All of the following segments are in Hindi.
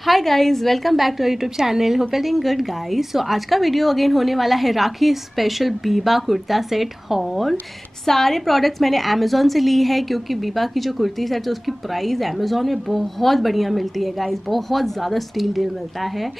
Hi guys welcome back to YouTube channel hoping good guys so आज का वीडियो अगेन होने वाला है Rakhi special Biba kurta set haul सारे प्रोडक्ट्स मैंने अमेजोन से ली है क्योंकि बीबा की जो कुर्ती सेट है उसकी प्राइस अमेजोन में बहुत बढ़िया मिलती है गाइस बहुत ज़्यादा स्टील डील मिलता है.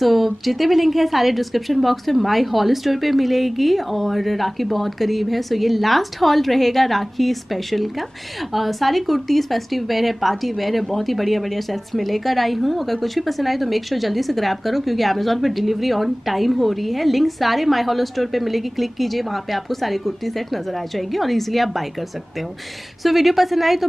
सो so, जितने भी लिंक है सारे डिस्क्रिप्शन बॉक्स में माई हॉल स्टोर पर मिलेगी और राखी बहुत करीब है. सो so, ये लास्ट हॉल रहेगा राखी स्पेशल का. uh, सारी कुर्तीज़ फेस्टिव वेयर है पार्टी वेयर है बहुत ही बढ़िया बढ़िया सेट्स में लेकर आई हूँ. अगर कुछ भी पसंद आए तो मेक श्योर जल्दी से ग्रैब करो, क्योंकि अमेजोन पर डिलीवरी ऑन टाइम हो रही है। लिंक सारे माई हॉलो स्टोर पर मिलेगी क्लिक कीजिए, वहाँ पर आपको सारे कुर्ती सेट नज़र आ जाएगी और इजिली आप बाय कर सकते हो। सो वीडियो पसंद आए तो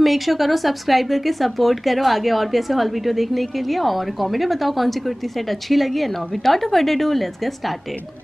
मेक श्योर करो सब्सक्राइब करके सपोर्ट करो। आगे और भी ऐसे हॉल वीडियो देखने के लिए और कॉमेंट में बताओ कौन सी कुर्ती सेट अच्छी लगी है। No without ado let's get started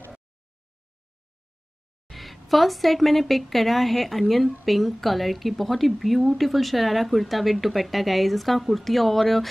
first set मैंने पिक करा है अनियन पिंक कलर की। बहुत ही beautiful sharara kurta with dupatta guys इसका कुर्ती और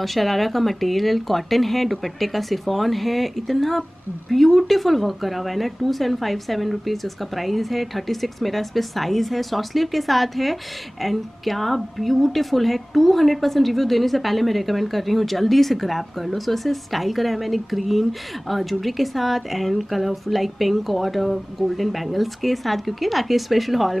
शरारा का मटेरियल कॉटन है, दुपट्टे का सिफॉन है। इतना ब्यूटीफुल वर्क करा हुआ है ना। Two seven five seven rupees इसका प्राइस है। थर्टी सिक्स मेरा इस पर साइज़ है। सॉ स्लीव के साथ है। एंड क्या ब्यूटीफुल है। टू हंड्रेड परसेंट रिव्यू देने से पहले मैं रिकमेंड कर रही हूँ, जल्दी से ग्रैप कर लो। सो इसे स्टाइल करा है मैंने ग्रीन ज्वेलरी के साथ एंड कलरफुल लाइक पिंक और गोल्डन बैंगल्स के साथ, क्योंकि ताकि स्पेशल हॉल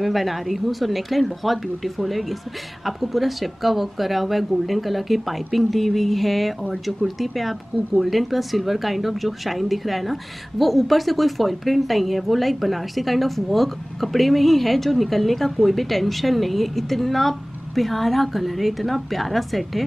में बना रही हूँ सो नेकलाइन बहुत ब्यूटीफुल है, ये आपको पूरा स्टेप का वर्क करा हुआ है गोल्डन कलर की पाइपिंग दी हुई है, और जो कुर्ती पे आपको golden plus silver kind of जो शाइन दिख रहा है ना, वो ऊपर से कोई फॉइल प्रिंट नहीं है, वो like Banarasi kind of work कपड़े में ही है, जो निकलने का कोई भी टेंशन नहीं है। इतना प्यारा कलर है, इतना प्यारा सेट है।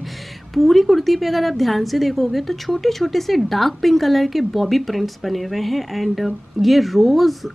पूरी कुर्ती पे अगर आप ध्यान से देखोगे तो छोटे छोटे से डार्क पिंक कलर के बॉबी प्रिंट्स बने हुए हैं एंड ये रोज़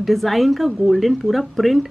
डिज़ाइन का गोल्डन पूरा print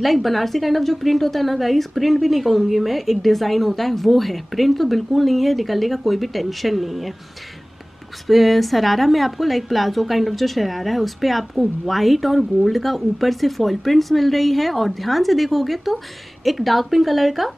like Banarasi kind of जो प्रिंट होता है ना गाइस प्रिंट भी नहीं कहूँगी मैं, एक डिज़ाइन होता है, वो है। प्रिंट तो बिल्कुल नहीं है, निकलने का कोई भी टेंशन नहीं है। सरारा में आपको लाइक प्लाजो काइंड ऑफ़ जो शरारा है, उस पर आपको वाइट और गोल्ड का ऊपर से फॉल प्रिंट्स मिल रही है। और ध्यान से देखोगे तो एक डार्क पिंक कलर का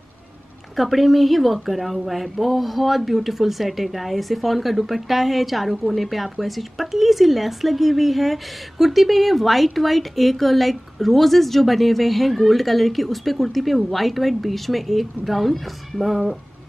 कपड़े में ही वर्क करा हुआ है। बहुत ब्यूटीफुल सेट है गाय सिफोन का दुपट्टा है, चारों कोने पे आपको ऐसी पतली सी लेस लगी हुई है। कुर्ती पे ये वाइट वाइट एक लाइक रोजेस जो बने हुए हैं गोल्ड कलर की, उस पर कुर्ती पे वाइट वाइट बीच में एक राउंड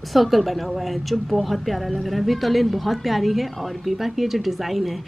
सर्कल बना हुआ है, जो बहुत प्यारा लग रहा है। वितोलिन बहुत प्यारी है और बीबा की ये जो डिज़ाइन है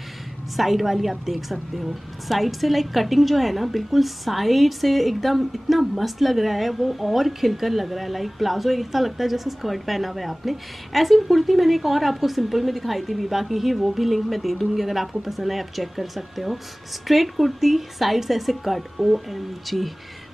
साइड वाली आप देख सकते हो। साइड से लाइक कटिंग जो है ना, बिल्कुल साइड से एकदम इतना मस्त लग रहा है, वो और खिलकर लग रहा है लाइक प्लाजो ऐसा लगता है जैसे स्कर्ट पहना हुआ है आपने। ऐसी कुर्ती मैंने एक और आपको सिंपल में दिखाई थी बीबा की ही, वो भी लिंक मैं दे दूँगी अगर आपको पसंद आए, आप चेक कर सकते हो। स्ट्रेट कुर्ती, साइड से ऐसे cut O M G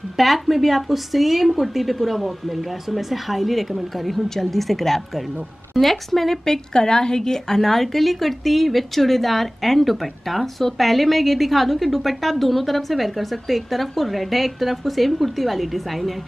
back में भी आपको सेम कुर्ती पे पूरा वर्क मिल रहा है सो मैं इसे हाईली रिकमेंड कर रही हूँ, जल्दी से ग्रैप कर लो। नेक्स्ट मैंने पिक करा है ये Anarkali kurti with churidar and dupatta. So पहले मैं ये दिखा दूँ कि दुपट्टा आप दोनों तरफ़ से वेयर कर सकते हो। एक तरफ़ को रेड है, एक तरफ़ को सेम कुर्ती वाली डिज़ाइन है।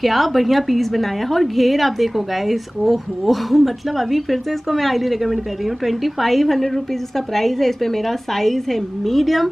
क्या बढ़िया पीस बनाया है और घेर आप देखो गाइस ओहो मतलब अभी फिर से इसको मैं हाईली रिकमेंड कर रही हूँ। ट्वेंटी फाइव हंड्रेड रुपीज़ इसका प्राइस है, इस पर मेरा साइज़ है मीडियम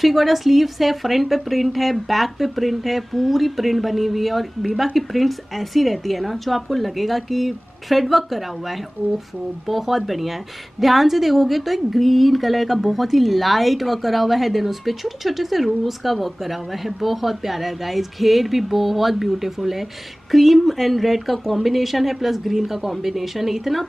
थ्री क्वार्टर स्लीव्स है फ्रंट पे प्रिंट है बैक पे प्रिंट है, पूरी प्रिंट बनी हुई है और बीबा की प्रिंट्स ऐसी रहती है ना, जो आपको लगेगा कि थ्रेड वर्क करा हुआ है। ओफो, बहुत बढ़िया है। ध्यान से देखोगे तो एक ग्रीन कलर का बहुत ही लाइट वर्क करा हुआ है देन उस पर छोटे छोटे से रोज़ का वर्क करा हुआ है। बहुत प्यारा है गाइस घेर भी बहुत ब्यूटीफुल है। क्रीम एंड रेड का कॉम्बिनेशन है प्लस ग्रीन का कॉम्बिनेशन है। इतना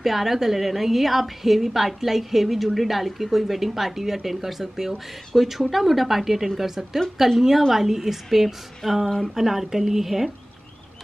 प्यारा कलर है ना, ये आप heavy party like heavy jewellery डाल के कोई वेडिंग पार्टी भी अटेंड कर सकते हो। कोई छोटा मोटा पार्टी अटेंड कर सकते हो। कलियाँ वाली इस पर अनारकली है।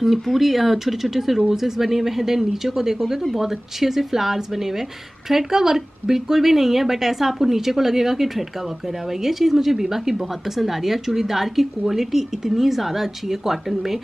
पूरी छोटे छोटे से रोजेस बने हुए हैं देन नीचे को देखोगे तो बहुत अच्छे से फ्लावर्स बने हुए हैं। थ्रेड का वर्क बिल्कुल भी नहीं है बट ऐसा आपको नीचे को लगेगा कि थ्रेड का वर्क करा हुआ है। ये चीज़ मुझे विवा की बहुत पसंद आ रही है। चूड़ीदार की क्वालिटी इतनी ज़्यादा अच्छी है कॉटन में।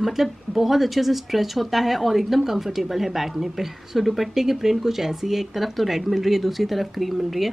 मतलब बहुत अच्छे से स्ट्रेच होता है और एकदम कंफर्टेबल है बैठने पे। सो दुपट्टे की प्रिंट कुछ ऐसी है। एक तरफ़ तो रेड मिल रही है, दूसरी तरफ़ क्रीम मिल रही है।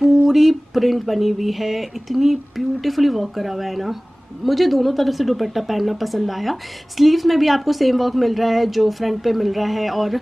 पूरी प्रिंट बनी हुई है। इतनी ब्यूटीफुली वर्क करा हुआ है ना। मुझे दोनों तरफ़ से दुपट्टा पहनना पसंद आया। स्लीव्स में भी आपको सेम वर्क मिल रहा है, जो फ्रंट पे मिल रहा है और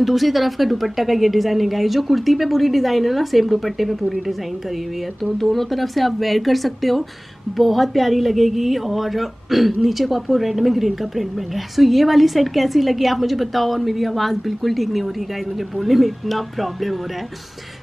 दूसरी तरफ़ का दुपट्टा का ये डिज़ाइन है गाइस जो कुर्ती पे पूरी डिज़ाइन है ना सेम दुपट्टे पे पूरी डिज़ाइन करी हुई है। तो दोनों तरफ़ से आप वेयर कर सकते हो, बहुत प्यारी लगेगी और नीचे को आपको रेड में ग्रीन का प्रिंट मिल रहा है। सो ये वाली सेट कैसी लगी आप मुझे बताओ और मेरी आवाज़ बिल्कुल ठीक नहीं हो रही गाइस मुझे बोलने में इतना प्रॉब्लम हो रहा है।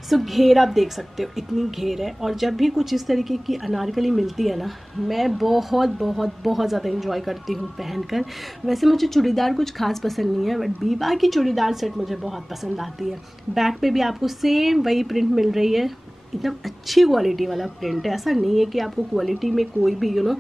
सो so, घेर आप देख सकते हो इतनी घेर है। और जब भी कुछ इस तरीके की अनारकली मिलती है ना मैं बहुत बहुत बहुत ज़्यादा इंजॉय करती हूँ पहनकर। वैसे मुझे चूड़ीदार कुछ खास पसंद नहीं है बट बीबा की चूड़ीदार सेट मुझे बहुत पसंद आती है। बैक पे भी आपको सेम वही प्रिंट मिल रही है। एकदम अच्छी क्वालिटी वाला प्रिंट है। ऐसा नहीं है कि आपको क्वालिटी में कोई भी यू नो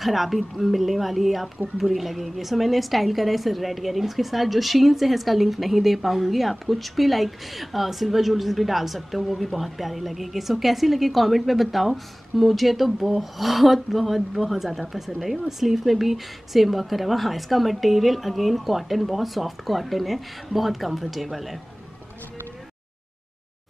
ख़राबी मिलने वाली है आपको बुरी लगेगी। सो so, मैंने स्टाइल करा है इस रेड इयरिंग्स के साथ जो शीन से है इसका लिंक नहीं दे पाऊँगी। आप कुछ भी लाइक सिल्वर ज्वेलरीज भी डाल सकते हो वो भी बहुत प्यारी लगेगी। सो so, कैसी लगी कॉमेंट में बताओ। मुझे तो बहुत बहुत बहुत ज़्यादा पसंद आई और स्लीव में भी सेम वर्क करा हुआ। हाँ इसका मटेरियल अगेन कॉटन बहुत सॉफ्ट कॉटन है बहुत कम्फर्टेबल है।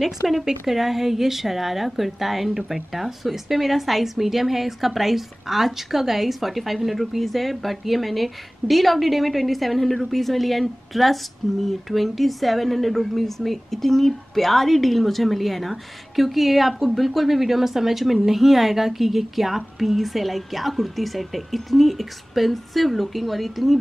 नेक्स्ट मैंने पिक करा है ये शरारा कुर्ता एंड दुपट्टा। सो इस पर मेरा साइज़ मीडियम है, इसका प्राइस आज का guys forty five hundred rupees है बट ये मैंने डील ऑफ़ द डे में ट्वेंटी सेवन हंड्रेड रुपीज़ में लिया and trust me twenty seven hundred rupees में इतनी प्यारी डील मुझे मिली है ना, क्योंकि ये आपको बिल्कुल भी वीडियो में समझ में नहीं आएगा कि ये क्या पीस है लाइक क्या कुर्ती सेट है। इतनी एक्सपेंसिव लुकिंग और इतनी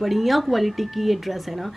बढ़िया क्वालिटी की ये ड्रेस है ना।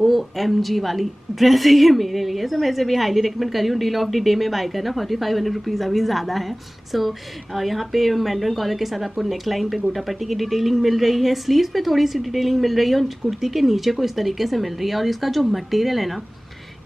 ओ एम जी वाली ड्रेस है ये मेरे लिए। सो so, मैं इसे भी हाईली रिकमेंड करी हूँ। डील ऑफ़ द डे में बाय करना। फोर्टी फाइव हंड्रेड रुपीज़ अभी ज़्यादा है। सो so, यहाँ पे मैंड्रन कॉलर के साथ आपको नेक लाइन पे गोटा पट्टी की डिटेलिंग मिल रही है। स्लीव पे थोड़ी सी डिटेलिंग मिल रही है और कुर्ती के नीचे को इस तरीके से मिल रही है। और इसका जो मटेरियल है ना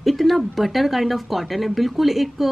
इतना बटर काइंड ऑफ़ कॉटन है, बिल्कुल एक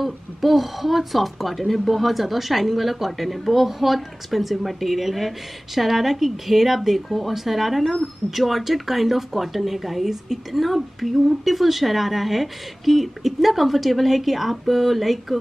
बहुत सॉफ्ट कॉटन है, बहुत ज़्यादा शाइनिंग वाला कॉटन है, बहुत एक्सपेंसिव मटेरियल है। शरारा की घेर आप देखो, और शरारा ना जॉर्जेट काइंड ऑफ़ कॉटन है गाइस इतना ब्यूटीफुल शरारा है कि इतना कंफर्टेबल है कि आप लाइक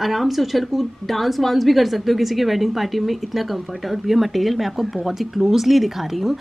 आराम से उछल कूद डांस वांस भी कर सकते हो किसी की वेडिंग पार्टी में, इतना कंफर्ट है। और ये मटेरियल मैं आपको बहुत ही क्लोजली दिखा रही हूँ।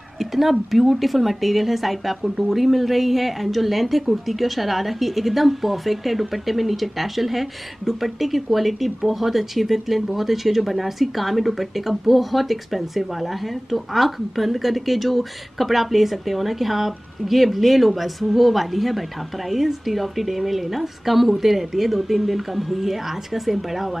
इतना ब्यूटीफुल मटेरियल है साइड पे आपको डोरी मिल रही है एंड जो लेंथ है कुर्ती की और शरारा की, एकदम परफेक्ट है। दुपट्टे में नीचे टैशल है। दुपट्टे की क्वालिटी बहुत अच्छी है विथ लेंथ बहुत अच्छी है। जो बनारसी काम है, दुपट्टे का बहुत एक्सपेंसिव वाला है। तो आँख बंद करके जो कपड़ा आप ले सकते हो ना, कि हाँ ये ले लो बस, वो वाली है। हाँ price deal of the day में लेना कम होते रहती है। दो तीन दिन कम हुई है, आज का सेम बड़ा हुआ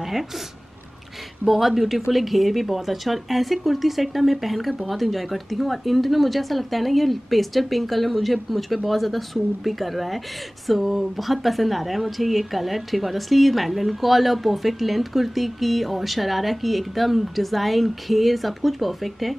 है। बहुत ब्यूटीफुल है, घेर भी बहुत अच्छा और ऐसे कुर्ती सेट ना मैं पहनकर बहुत इंजॉय करती हूँ। और इन दिनों मुझे ऐसा लगता है ना, ये पेस्टल पिंक कलर मुझे, मुझ पर बहुत ज़्यादा सूट भी कर रहा है। सो बहुत पसंद आ रहा है मुझे ये कलर ठीक और sleeve mandarin collar perfect length kurti की और शरारा की, एकदम डिज़ाइन घेर सब कुछ परफेक्ट है।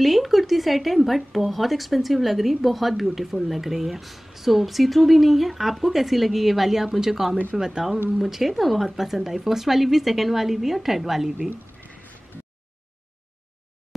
प्लेन कुर्ती सेट है बट बहुत एक्सपेंसिव लग रही है बहुत ब्यूटीफुल लग रही है। सो सी थ्रू भी नहीं है। आपको कैसी लगी ये वाली? आप मुझे कमेंट में बताओ। मुझे तो बहुत पसंद आई। फ़र्स्ट वाली भी सेकंड वाली भी और थर्ड वाली भी।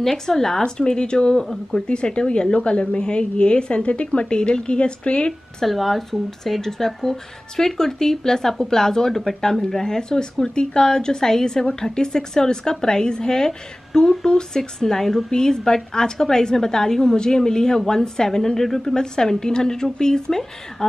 नेक्स्ट और लास्ट मेरी जो कुर्ती सेट है वो येलो कलर में है। ये सिंथेटिक मटेरियल की है स्ट्रेट सलवार सूट सेट जिसमें आपको स्ट्रेट कुर्ती प्लस आपको प्लाजो और दुपट्टा मिल रहा है। सो so, इस कुर्ती का जो साइज़ है वो थर्टी सिक्स है और इसका प्राइस है two two six nine rupees but आज का प्राइस मैं बता रही हूँ मुझे ये मिली है वन सेवन हंड्रेड रुपीज़ मतलब सेवनटीन हंड्रेड रुपीज़ में।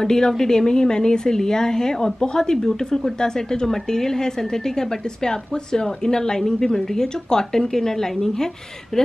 डील ऑफ़ द डे में ही मैंने इसे लिया है और बहुत ही ब्यूटीफुल कुर्ता सेट है जो मटेरियल है सिंथेटिक है बट इस पर आपको इनर लाइनिंग भी मिल रही है जो कॉटन के इनर लाइनिंग है।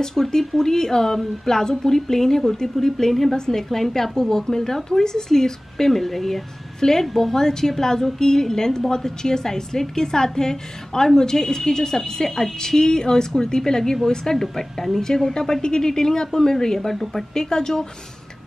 रेस्ट कुर्ती पूरी प्लाजो पूरी प्लेन है, कुर्ती पूरी प्लेन है, बस नेक लाइन पर आपको वर्क मिल रहा है और थोड़ी सी स्लीव पे मिल रही है। फ्लेट बहुत अच्छी है, प्लाजो की लेंथ बहुत अच्छी है साइज़ स्लेट के साथ है और मुझे इसकी जो सबसे अच्छी इस कुर्ती पे लगी वो इसका दुपट्टा। नीचे गोटा पट्टी की डिटेलिंग आपको मिल रही है बट दुपट्टे का जो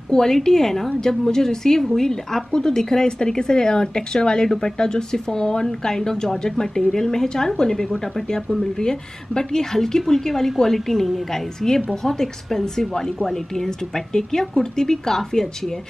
क्वालिटी है ना, जब मुझे रिसीव हुई, आपको तो दिख रहा है इस तरीके से टेक्सचर वाले दुपट्टा जो chiffon kind of georgette material में है, चारों कोने पे गोटा पट्टी आपको मिल रही है बट ये हल्की पुल्के वाली क्वालिटी नहीं है गाइस ये बहुत एक्सपेंसिव वाली क्वालिटी है इस दुपट्टे की, और कुर्ती भी काफ़ी अच्छी है.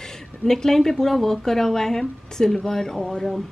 नेकलाइन पे पूरा वर्क करा हुआ है सिल्वर और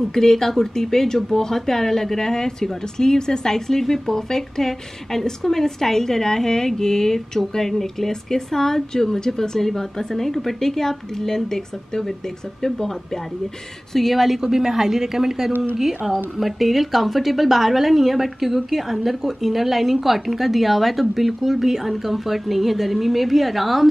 ग्रे का कुर्ती पे जो बहुत प्यारा लग रहा है। गॉट स्लीव्स है साइड स्लीव भी परफेक्ट है। एंड इसको मैंने स्टाइल करा है ये चोकर नेकलेस के साथ जो मुझे पर्सनली बहुत पसंद आई। दुपट्टे की आप लेंथ देख सकते हो विथ देख सकते हो बहुत प्यारी है। सो so, ये वाली को भी मैं हाईली रिकमेंड करूँगी। मटेरियल कंफर्टेबल बाहर वाला नहीं है बट क्योंकि अंदर को इनर लाइनिंग कॉटन का दिया हुआ है तो बिल्कुल भी अनकम्फर्ट नहीं है। गर्मी में भी आराम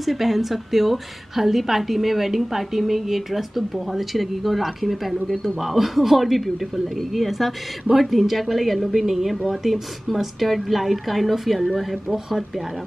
से पहन सकते हो। हल्दी पार्टी में वेडिंग पार्टी में ये ड्रेस तो बहुत अच्छी लगेगी और राखी में पहनोगे तो वाह और भी ब्यूटीफुल लगेगी। ऐसा बहुत ढिंचाक वाला येलो भी नहीं है बहुत ही mustard light kind of yellow है बहुत प्यारा।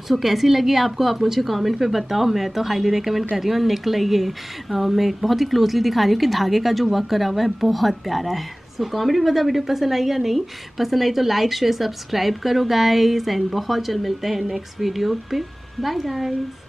सो so, कैसी लगी आपको? आप मुझे कमेंट पे बताओ। मैं तो हाईली रिकमेंड कर रही हूँ। निकल ये मैं बहुत ही क्लोजली दिखा रही हूँ कि धागे का जो वर्क करा हुआ है बहुत प्यारा है। सो so, कमेंट में बता वीडियो पसंद आई या नहीं? पसंद आई तो लाइक शेयर सब्सक्राइब करो गाइस एंड बहुत जल्द मिलते हैं नेक्स्ट वीडियो पे। Bye guys